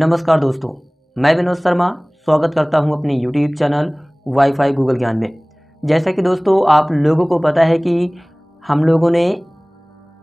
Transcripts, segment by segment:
नमस्कार दोस्तों, मैं विनोद शर्मा स्वागत करता हूँ अपने यूट्यूब चैनल वाईफाई गूगल ज्ञान में। जैसा कि दोस्तों, आप लोगों को पता है कि हम लोगों ने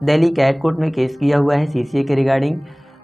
दिल्ली कैट कोर्ट में केस किया हुआ है सीसीए के रिगार्डिंग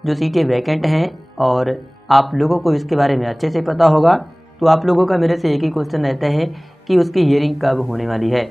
जो सीटें वैकेंट हैं और आप लोगों को इसके बारे में अच्छे से पता होगा। तो आप लोगों का मेरे से एक ही क्वेश्चन रहता है कि उसकी हियरिंग कब होने वाली है।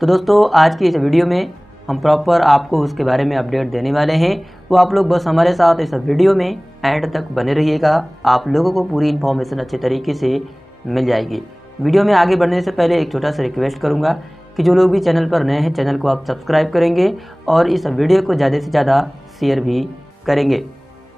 तो दोस्तों, आज की इस वीडियो में हम प्रॉपर आपको उसके बारे में अपडेट देने वाले हैं। तो आप लोग बस हमारे साथ इस वीडियो में एंड तक बने रहिएगा। आप लोगों को पूरी इन्फॉर्मेशन अच्छे तरीके से मिल जाएगी। वीडियो में आगे बढ़ने से पहले एक छोटा सा रिक्वेस्ट करूँगा कि जो लोग भी चैनल पर नए हैं चैनल को आप सब्सक्राइब करेंगे और इस वीडियो को ज़्यादा से ज़्यादा शेयर भी करेंगे।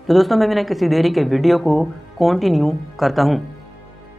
तो दोस्तों, मैं बिना किसी देरी के वीडियो को कंटिन्यू करता हूँ।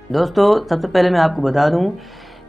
दोस्तों, सबसे पहले मैं आपको बता दूँ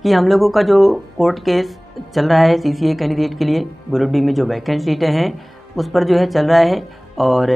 कि हम लोगों का जो कोर्ट केस चल रहा है सीसीए कैंडिडेट के लिए ग्रुप डी में जो वैकेंट सीटें हैं, उस पर जो है चल रहा है। और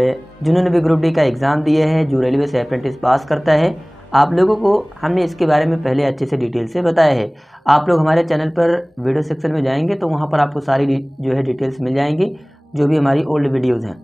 जिन्होंने भी ग्रुप डी का एग्ज़ाम दिया है, जो रेलवे से अप्रेंटिस पास करता है, आप लोगों को हमने इसके बारे में पहले अच्छे से डिटेल से बताया है। आप लोग हमारे चैनल पर वीडियो सेक्शन में जाएँगे तो वहाँ पर आपको सारी जो है डिटेल्स मिल जाएँगी, जो भी हमारी ओल्ड वीडियोज़ हैं।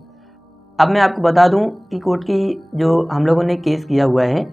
अब मैं आपको बता दूँ कि कोर्ट की जो हम लोगों ने केस किया हुआ है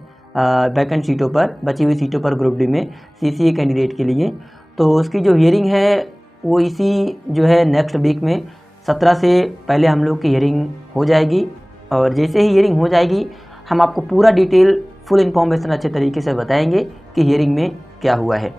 वैकेंट सीटों पर, बची हुई सीटों पर ग्रुप डी में सीसीए कैंडिडेट के लिए तो उसकी जो हियरिंग है, वो इसी जो है नेक्स्ट वीक में सत्रह से पहले हम लोग की हियरिंग हो जाएगी और जैसे ही हियरिंग हो जाएगी, हम आपको पूरा डिटेल फुल इन्फॉर्मेशन अच्छे तरीके से बताएँगे कि हियरिंग में क्या हुआ है।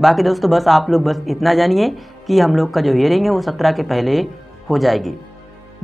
बाकी दोस्तों, बस आप लोग बस इतना जानिए कि हम लोग का जो हियरिंग है, वो सत्रह के पहले हो जाएगी।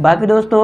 बाकी दोस्तों,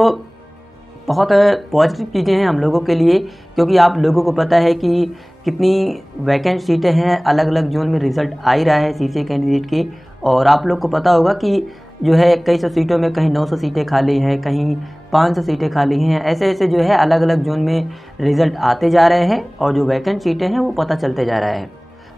बहुत पॉजिटिव चीज़ें हैं हम लोगों के लिए, क्योंकि आप लोगों को पता है कि कितनी वैकेंट सीटें हैं अलग अलग जोन में रिज़ल्ट आ ही रहा है सी कैंडिडेट के। और आप लोग को पता होगा कि जो है, कई सौ सीटों में कहीं 900 सीटें खाली हैं, कहीं 500 सीटें खाली हैं ऐसे ऐसे जो है अलग अलग जोन में रिज़ल्ट आते जा रहे हैं और जो वैकेंट सीटें हैं, वो पता चलते जा रहा है।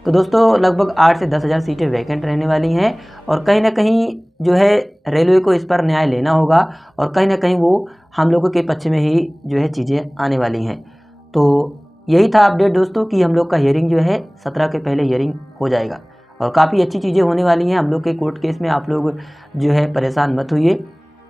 तो दोस्तों, लगभग आठ से दस हज़ार सीटें वैकेंट रहने वाली हैं और कहीं ना कहीं जो है, रेलवे को इस पर न्याय लेना होगा और कहीं ना कहीं वो हम लोगों के पक्ष में ही जो है, चीज़ें आने वाली हैं। तो यही था अपडेट दोस्तों कि हम लोग का हियरिंग जो है, सत्रह के पहले हियरिंग हो जाएगा। और काफ़ी अच्छी चीज़ें होने वाली हैं। हम लोग के कोर्ट केस में आप लोग जो है परेशान मत होइए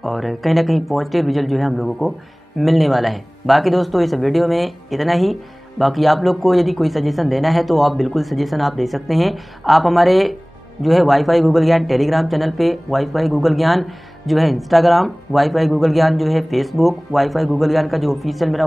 और कहीं ना कहीं पॉजिटिव रिज़ल्ट जो है हम लोगों को मिलने वाला है। बाकी दोस्तों, इस वीडियो में इतना ही। बाकी आप लोग को यदि कोई सजेशन देना है तो आप बिल्कुल सजेशन आप दे सकते हैं। आप हमारे जो है WiFi Google Gyan Telegram channel पे वाईफाई गूगल ज्ञान जो है इंस्टाग्राम वाईफाई गूगल ज्ञान जो है फेसबुक वाईफाई गूगल ज्ञान का जो ऑफिशियल मेरा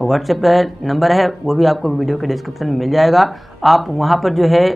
व्हाट्सएप नंबर है, वो भी आपको वीडियो के डिस्क्रिप्शन में मिल जाएगा। आप वहाँ पर जो है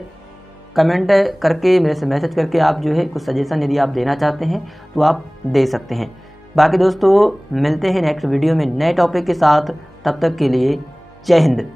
कमेंट करके, मेरे से मैसेज करके आप जो है कुछ सजेशन यदि आप देना चाहते हैं तो आप दे सकते हैं। बाकी दोस्तों, मिलते हैं नेक्स्ट वीडियो में नए टॉपिक के साथ। तब तक के लिए जय हिंद।